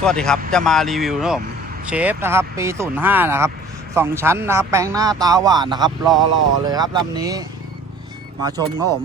สวัสดีครับ จะมารีวิวนะผมเชฟนะครับ ปี 05 นะครับสองชั้นนะครับ แปลงหน้าตาหวานนะครับ รอรอเลยครับลำนี้ มาชมครับผม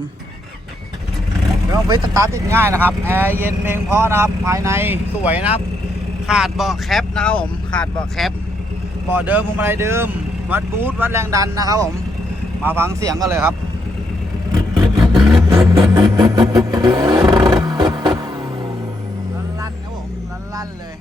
เครื่องฟิตสตาร์ทติดง่ายนะครับแอร์เย็นเมงเพราะนะครับ ภายในสวยนะครับ ขาดเบาะแคปนะครับผมขาดเบาะแคปเบาะเดิมพวงมาลัยเดิมวัดบูทวัดแรงดันนะครับผม มาฟังเสียงกันเลยครับ ลั่นเลย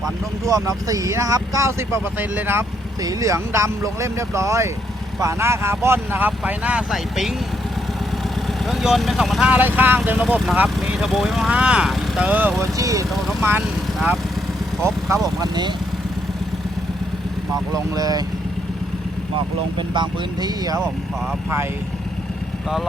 ควันท่วมๆนะครับสีนะครับ 90เปอร์เซ็นต์เลยนะครับ สีเหลืองดำลงเล่มเรียบร้อย ฝาหน้าคาร์บอนนะครับ ไฟหน้าใส่ปิ๊งเครื่องยนต์เป็น2,500ไล่ข้างเต็มระบบนะครับ มีเทอร์โบ25อินเตอร์หัวชี่ระบบน้ำมันนะครับ ครบครับผมคันนี้หมอกลงเลยหมอกลงเป็นบางพื้นที่ครับผมขออภัย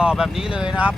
รอๆแบบนี้เลยนะครับ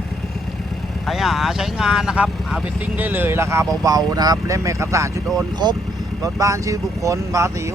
ใครหาใช้งานนะครับเอาไปซิ่งได้เลยราคาเบาๆนะครับ เล่มเอกสารชุดโอนครบ รถบ้านชื่อบุคคลภาษี67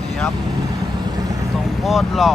นี่ครับส่งโคตรหล่อ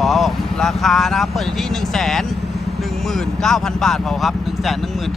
ราคานะครับเปิดอยู่ที่1 1 9 0 0 0บาทพอครับ1 1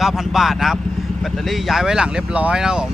9 0 0 0บาทนะครับแบตเตอรี่ย้ายไว้หลังเรียบร้อยนะครับผม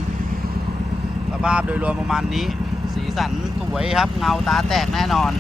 สภาพโดยรวมประมาณนี้ สีสันสวยครับ เงาตาแตกแน่นอน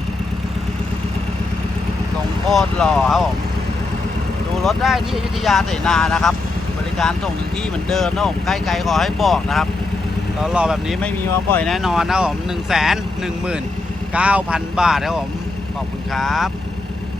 ส่งโคตรหล่อครับผม ดูรถได้ที่อยุธยาเสนานะครับ บริการส่งถึงที่เหมือนเดิมนะผมใกล้ๆขอให้บอกนะครับรอแบบนี้ไม่มีมาบ่อยแน่นอนนะผมหนึ่งแสนหนึ่งหมื่นเก้าพันบาทนะผมขอบคุณครับ